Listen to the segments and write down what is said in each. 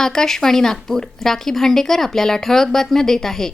आकाशवाणी नागपूर राखी भांडेकर आपल्याला ठळक बातम्या देत आहे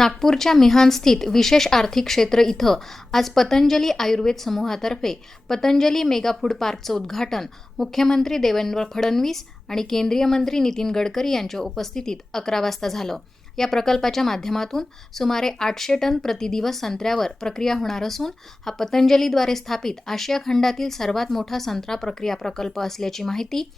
नागपूरच्या मिहान स्थित विशेष आर्थिक क्षेत्र इथं आज पतंजली आयुर्वेद समूहातर्फे पतंजली मेगा फूड पार्कचं उद्घाटन मुख्यमंत्री देवेंद्र फडणवीस आणि केंद्रीय मंत्री नितीन गडकरी यांच्या उपस्थितीत अकरा वाजता झालं. या प्रकल्पाच्या माध्यमातून सुमारे आठशे टन प्रतिदिवस संत्र्यावर प्रक्रिया होणार असून हा पतंजलीद्वारे स्थापित आशिया खंडातील सर्वात मोठा संत्रा प्रक्रिया प्रकल्प असल्याची माहिती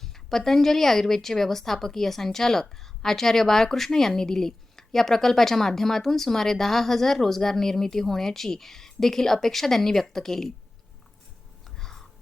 पतंजली आयुर्वेदचे व्यवस्थापकीय संचालक आचार्य बाळकृष्ण यांनी दिली. या प्रकल्पाच्या माध्यमातून सुमारे दहा हजार रोजगार निर्मिती होण्याची देखील अपेक्षा त्यांनी व्यक्त केली.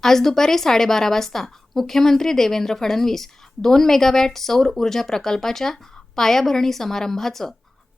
आज दुपारी साडेबारा वाजता मुख्यमंत्री देवेंद्र फडणवीस दोन मेगावॅट सौर ऊर्जा प्रकल्पाच्या पायाभरणी समारंभाचं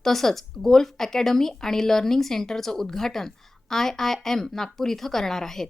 तसंच गोल्फ अकॅडमी आणि लर्निंग सेंटरचं उद्घाटन आय आय एम नागपूर इथं करणार आहेत.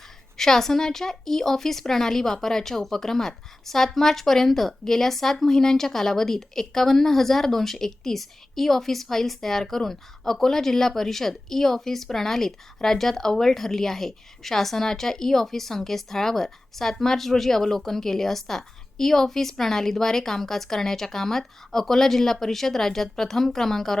शासनाच्या ई ऑफिस प्रणाली वापराच्या उपक्रमात सात मार्चपर्यंत गेल्या सात महिन्यांच्या कालावधीत एक्कावन्न हजार दोनशे एकतीस ई ऑफिस फाईल्स तयार करून अकोला जिल्हा परिषद ई ऑफिस प्रणालीत राज्यात अव्वल ठरली आहे. शासनाच्या ई ऑफिस संकेतस्थळावर सात मार्च रोजी अवलोकन केले असता ई ऑफिस प्रणालीद्वारे कामकाज करण्याच्या कामात अकोला जिल्हा परिषद राज्यात प्रथम क्रमांकावर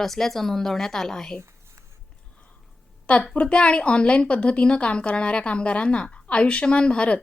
असल्याचं नोंदवण्यात आलं आहे. तात्पुरत्या आणि ऑनलाईन पद्धतीनं काम करणाऱ्या कामगारांना आयुष्यमान भारत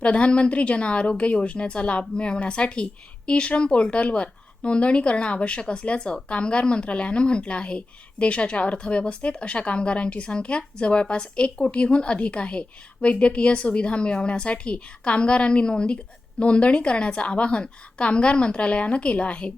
प्रधानमंत्री जन आरोग्य योजनेचा लाभ मिळवण्यासाठी ई श्रम पोर्टलवर नोंदणी करणं आवश्यक असल्याचं कामगार मंत्रालयानं म्हटलं आहे. देशाच्या अर्थव्यवस्थेत अशा कामगारांची संख्या जवळपास एक कोटीहून अधिक आहे. वैद्यकीय सुविधा मिळवण्यासाठी कामगारांनी नोंदी नोंदणी करण्याचं आवाहन कामगार मंत्रालयानं केलं आहे.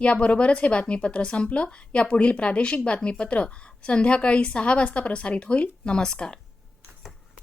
याबरोबरच हे बातमीपत्र संपलं. यापुढील प्रादेशिक बातमीपत्र संध्याकाळी सहा वाजता प्रसारित होईल. नमस्कार.